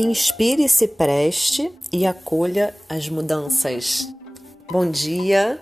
Inspire-se, preste e acolha as mudanças. Bom dia,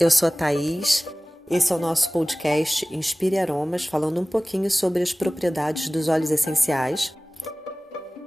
eu sou a Thaís. Esse é o nosso podcast Inspire Aromas, falando um pouquinho sobre as propriedades dos óleos essenciais.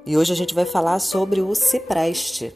E hoje a gente vai falar sobre o cipreste.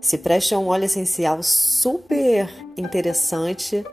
Cipreste é um óleo essencial super interessante,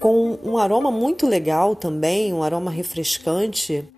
com um aroma muito legal também, um aroma refrescante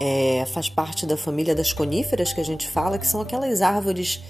é, faz parte da família das coníferas que a gente fala, que são aquelas árvores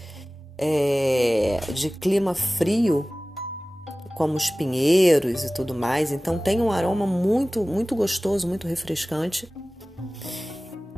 é, de clima frio, como os pinheiros e tudo mais. Então tem um aroma muito, muito gostoso, muito refrescante.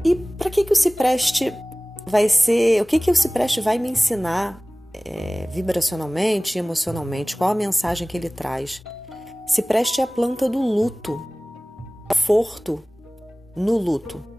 E para que, que o cipreste vai ser? O que, que o cipreste vai me ensinar é, vibracionalmente e emocionalmente? Qual a mensagem que ele traz? Cipreste é a planta do luto, conforto no luto.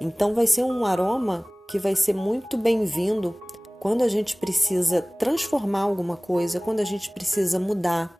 Então vai ser um aroma que vai ser muito bem-vindo quando a gente precisa transformar alguma coisa, quando a gente precisa mudar.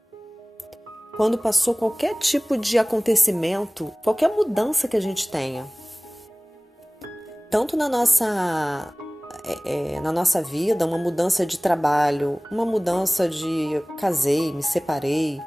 Quando passou qualquer tipo de acontecimento, qualquer mudança que a gente tenha. Tanto na nossa é, é, na nossa vida, uma mudança de trabalho, uma mudança de casei, me separei,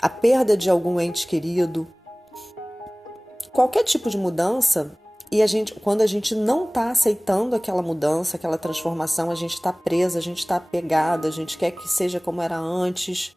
a perda de algum ente querido. Qualquer tipo de mudança e a gente, quando a gente não está aceitando aquela mudança, aquela transformação, a gente está presa, a gente está apegada, a gente quer que seja como era antes.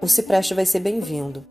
O cipreste vai ser bem-vindo.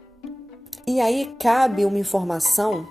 E aí cabe uma informação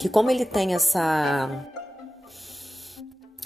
que como ele tem essa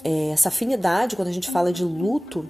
é, essa afinidade quando a gente fala de luto,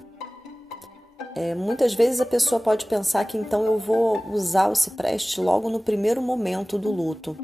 é, muitas vezes a pessoa pode pensar que então eu vou usar o cipreste logo no primeiro momento do luto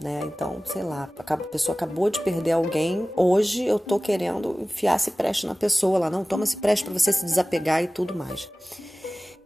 né? Então, sei lá, a pessoa acabou de perder alguém, hoje eu tô querendo enfiar preste na pessoa lá, não, toma esse preste para você se desapegar e tudo mais.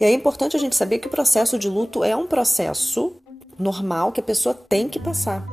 E é importante a gente saber que o processo de luto é um processo normal que a pessoa tem que passar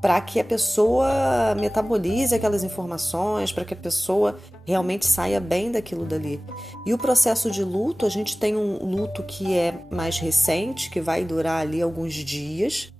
para que a pessoa metabolize aquelas informações, para que a pessoa realmente saia bem daquilo dali. E o processo de luto, a gente tem um luto que é mais recente, que vai durar ali alguns dias,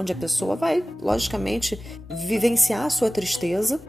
onde a pessoa vai, logicamente, vivenciar a sua tristeza.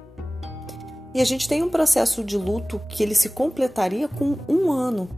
E a gente tem um processo de luto que ele se completaria com um ano,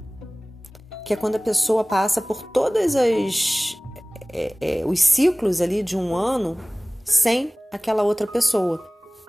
que é quando a pessoa passa por todas as é, é, os ciclos ali de um ano sem aquela outra pessoa,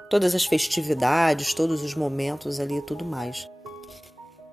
todas as festividades, todos os momentos ali e tudo mais.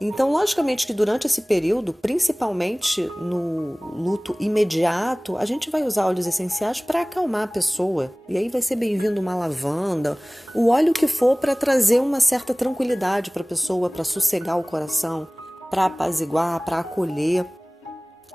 Então, logicamente que durante esse período, principalmente no luto imediato, a gente vai usar óleos essenciais para acalmar a pessoa. E aí vai ser bem-vindo uma lavanda, o óleo que for para trazer uma certa tranquilidade para a pessoa, para sossegar o coração, para apaziguar, para acolher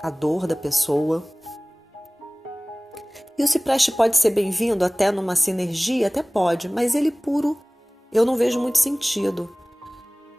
a dor da pessoa. E o cipreste pode ser bem-vindo até numa sinergia, até pode, mas ele puro eu não vejo muito sentido.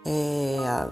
É,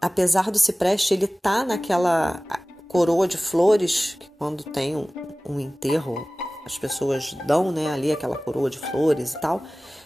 apesar do cipreste ele tá naquela coroa de flores, que quando tem um, um enterro, as pessoas dão né, ali aquela coroa de flores e tal,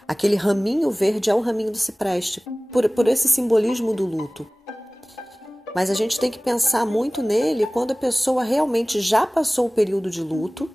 aquele raminho verde é o raminho do cipreste, por, por esse simbolismo do luto. Mas a gente tem que pensar muito nele quando a pessoa realmente já passou o período de luto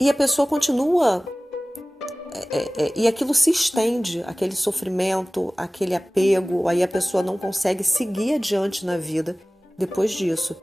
e a pessoa continua é, é, e aquilo se estende, aquele sofrimento, aquele apego, aí a pessoa não consegue seguir adiante na vida depois disso.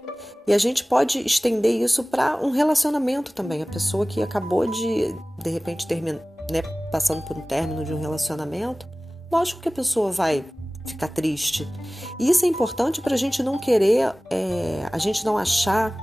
E a gente pode estender isso para um relacionamento também. A pessoa que acabou de, de repente, terminar, né, passando por um término de um relacionamento, lógico que a pessoa vai ficar triste. E isso é importante para a gente não querer, é, a gente não achar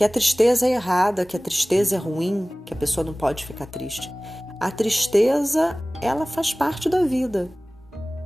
que a tristeza é errada, que a tristeza é ruim, que a pessoa não pode ficar triste. A tristeza, ela faz parte da vida.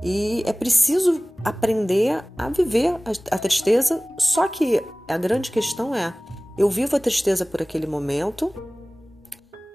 E é preciso aprender a viver a, tristeza, só que a grande questão é: eu vivo a tristeza por aquele momento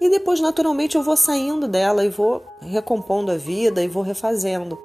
e depois, naturalmente, eu vou saindo dela e vou recompondo a vida e vou refazendo.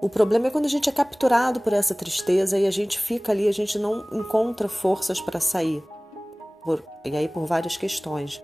O problema é quando a gente é capturado por essa tristeza e a gente fica ali, a gente não encontra forças para sair por, e aí por várias questões.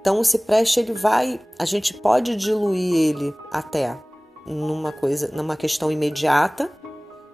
Então o cipreste ele vai, a gente pode diluir ele até numa coisa, numa questão imediata,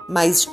mas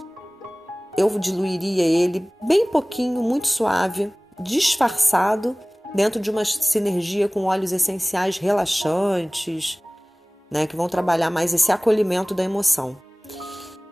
eu diluiria ele bem pouquinho, muito suave, disfarçado dentro de uma sinergia com óleos essenciais relaxantes, né, que vão trabalhar mais esse acolhimento da emoção.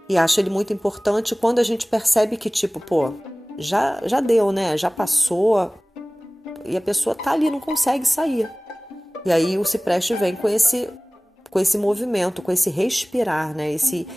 E acho ele muito importante quando a gente percebe que, tipo, pô, já, já deu, né? Já passou e a pessoa tá ali, não consegue sair. E aí o cipreste vem com esse, com esse movimento, com esse respirar, né? Esse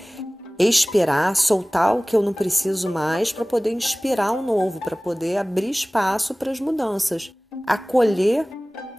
expirar, soltar o que eu não preciso mais para poder inspirar o novo, para poder abrir espaço para as mudanças, acolher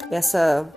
essa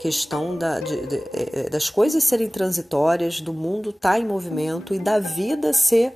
questão da, de, de, é, é, das coisas serem transitórias, do mundo estar tá em movimento e da vida ser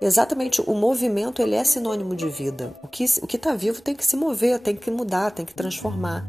exatamente o movimento ele é sinônimo de vida. O que o está vivo tem que se mover, tem que mudar, tem que transformar.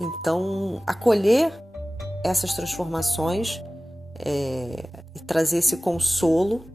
Então acolher essas transformações é, e trazer esse consolo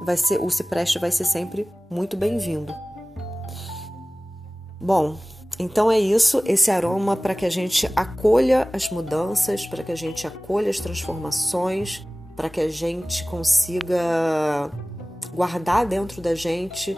vai ser o cipreste vai ser sempre muito bem-vindo. Bom, então é isso, esse aroma para que a gente acolha as mudanças, para que a gente acolha as transformações, para que a gente consiga guardar dentro da gente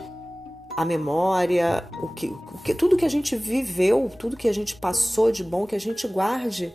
a memória, o que, o que, tudo que a gente viveu, tudo que a gente passou de bom, que a gente guarde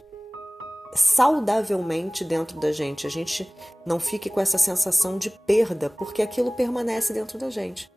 saudavelmente dentro da gente. A gente não fique com essa sensação de perda, porque aquilo permanece dentro da gente.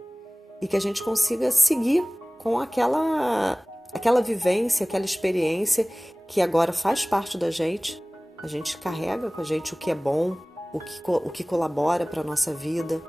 E que a gente consiga seguir com aquela aquela vivência, aquela experiência que agora faz parte da gente. A gente carrega com a gente o que é bom, o que, o que colabora para a nossa vida,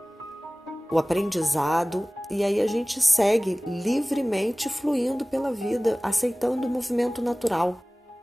o aprendizado, e aí a gente segue livremente fluindo pela vida, aceitando o movimento natural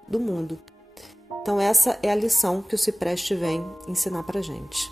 do mundo. Então, essa é a lição que o Cipreste vem ensinar para gente.